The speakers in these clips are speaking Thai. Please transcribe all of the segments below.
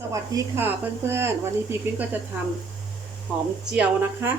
สวัสดีค่ะเพื่อนๆ วันนี้พี่ปิ้นก็จะทำหอมเจียวนะคะ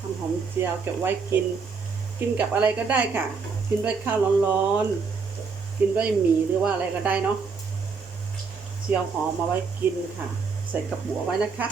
ทำหอมเจียวเก็บไว้กิน กินกับอะไรก็ได้ค่ะ กินด้วยข้าวร้อนๆ กินด้วยหมี่หรือว่าอะไรก็ได้เนาะ เจียวหอมมาไว้กินค่ะ ใส่กระบัวไว้นะคะ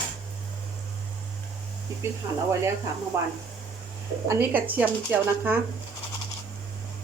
พี่ปิ้นหั่นเอาไว้แล้วค่ะเมื่อวานอันนี้กระเทียมเจียวนะคะ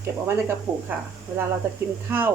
เก็บเอาไว้ในกระปุกค่ะ เวลาเราจะกินข้าว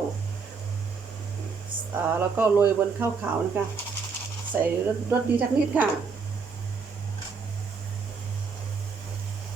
แล้วก็โรยบนข้าวขาวนะคะ ใส่รสดีสักนิดค่ะ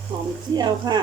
หอมเจียวค่ะ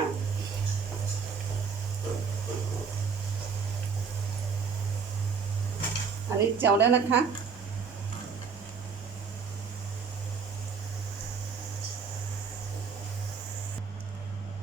อันนี้เจียวแล้วนะคะ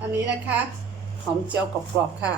อันนี้นะคะหอมเจียวกรอบๆค่ะ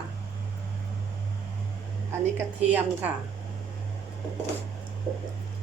อันนี้กระเทียมค่ะ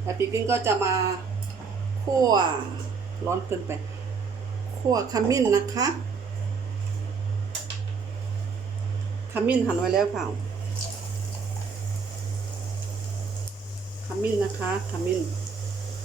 แล้วปิ๊กปิ้งก็จะมาคั่วร้อนเกินไปคั่วขมิ้นนะคะขมิ้นหั่นไว้แล้วค่ะขมิ้นนะคะขมิ้น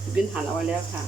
ปิ๊กปิ้งหั่นเอาไว้แล้วค่ะ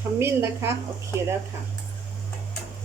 ขมิ้นนะคะโอเคแล้วค่ะ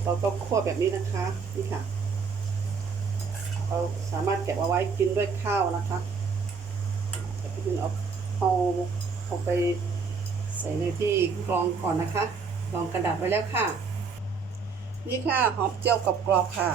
เราก็คั่วแบบนี้นะคะนี่ค่ะ เราสามารถเก็บเอาไว้กินด้วยข้าวนะคะแต่พี่เอาเอาเอาไปใส่ในที่กรองก่อนนะคะกรองกระดาษไว้แล้วค่ะ นี่ค่ะหอมเจียวกรอบๆค่ะ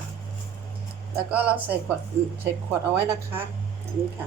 แล้วก็เราใส่ขวดใส่ขวดเอาไว้นะคะอันนี้ค่ะ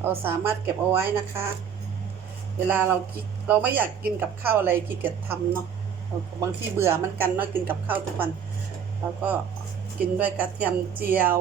เราสามารถเก็บเอาไว้นะคะ เวลาเรากิเราไม่อยากกินกับข้าวอะไรขี้เกียจทำเนาะบางทีเบื่อมันกันเนาะกินกับข้าวทุกวันเราก็กินด้วยกระเทียมเจียว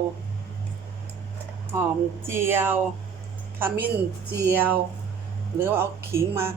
หอมเจียวขมิ้นเจียว หรือว่าเอาขิงมา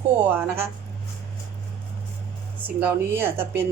คั่วนะคะ สิ่งเหล่านี้จะเป็น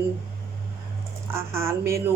อาหารเมนู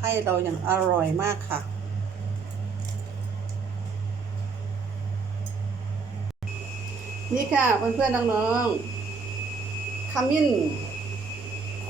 ให้เราอย่างอร่อยมากค่ะ นี่ค่ะเพื่อนๆน้องๆขมิ้น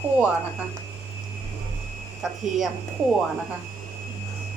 คั่วนะคะ กระเทียมคั่วนะคะ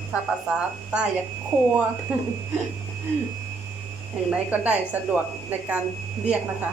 ถ้าภาษาใต้ยากคั่วอย่างไรก็ได้สะดวกในการเรียกนะคะ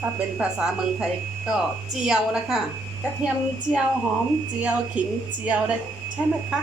ถ้าเป็นภาษาเมืองไทยก็เจียวนะคะ กระเทียมเจียวหอมเจียวขิงเจียวได้ใช่ไหมคะ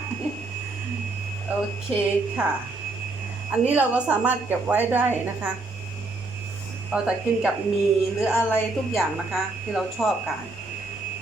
โอเคค่ะ อันนี้เราก็สามารถเก็บไว้ได้นะคะ เราจะกินกับมีหรืออะไรทุกอย่างนะคะ ที่เราชอบกัน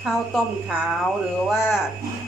ข้าวต้มขาวหรือว่า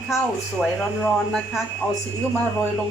ข้าวสวยร้อนๆนะคะ เอาซีอิ๊วมาโรยลง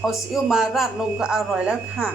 เอาซีอิ๊วมาราดลงก็อร่อยแล้วค่ะ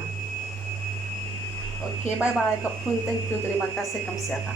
โอเคบายบายขอบคุณ thank you terima kasih คำเสียค่ะ